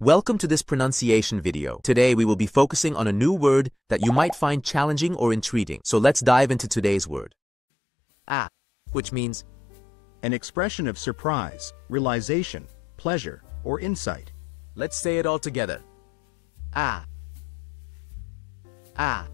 Welcome to this pronunciation video. Today we will be focusing on a new word that you might find challenging or intriguing. So let's dive into today's word. Ah, which means An expression of surprise, realization, pleasure, or insight. Let's say it all together. Ah. Ah.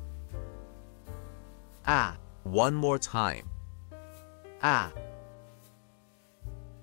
Ah. One more time. Ah.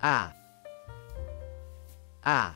Ah. Ah.